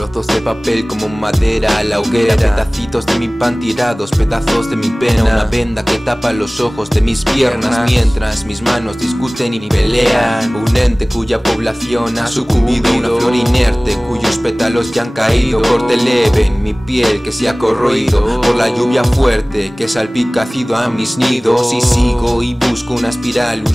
trozos de papel como madera a la hoguera. Pedacitos de mi pan tirados, pedazos de mi pena. Una venda que tapa los ojos de mis piernas. Mientras mis manos discuten y pelean. Un ente cuya población ha sucumbido. Una flor inerte cuyos pétalos ya han caído. Corte leve en mi piel que se ha corroído. Por la lluvia fuerte que salpicado a mis nidos. Y sigo y busco una espiral, un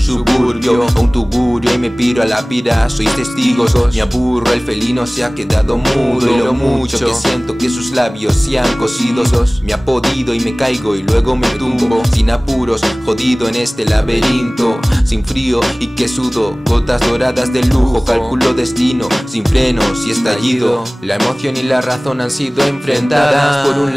suburbio o un tuburio Y me piro a la pira, sois testigos. Me aburro, el felino se ha quedado Y lo mucho que siento que sus labios se han cosido. Me ha podido y me caigo y luego me tumbo. Sin apuros, jodido en este laberinto. Sin frío y que sudo, gotas doradas de lujo. Calculo destino, sin frenos y estallido. La emoción y la razón han sido enfrentadas. Por un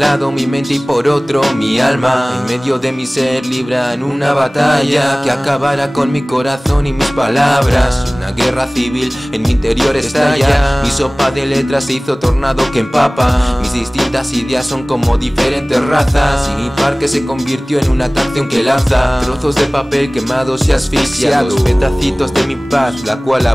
lado mi mente y por otro mi alma. En medio de mi ser libran una batalla Que acabará con mi corazón y mis palabras. Una guerra civil en mi interior estalla. Mi sopa de letras se hizo tornado que empapa. Mis distintas ideas son como diferentes razas Y mi parque se convirtió en una canción que lanza. Trozos de papel quemados y asfixiados Pedacitos de mi paz, la cual ha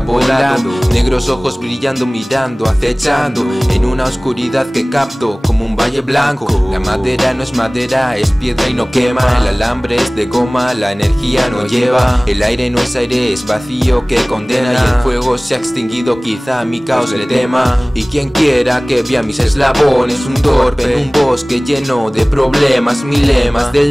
volado. Negros ojos brillando, mirando, acechando. En una oscuridad que capto como un valle blanco. La madera no es madera, es piedra y no quema. El alambre es de goma, la energía no lleva. El aire no es aire, es vacío que condena. Y el fuego se ha extinguido, quizá a mi caos le tema. Y quien quiera que vea mis eslabones Un torpe, un bosque lleno de problemas Mi lemas del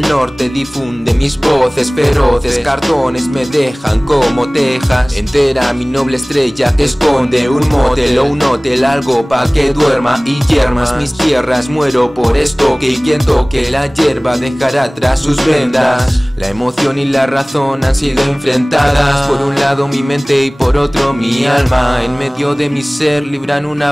norte difunde mis voces feroces Cartones me dejan como tejas Entera mi noble estrella que esconde un motel o un hotel Algo pa' que duerma y yermas mis tierras Muero por esto que quien toque la hierba dejará atrás sus vendas. La emoción y la razón han sido enfrentadas Por un lado mi mente y por otro mi alma En medio de mi ser libran una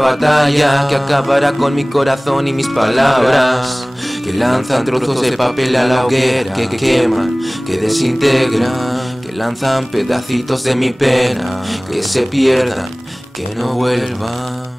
batalla Que acabará con mi corazón y mis palabras que lanzan trozos de papel a la hoguera, que queman, que desintegran, que lanzan pedacitos de mi pena, que se pierdan, que no vuelvan.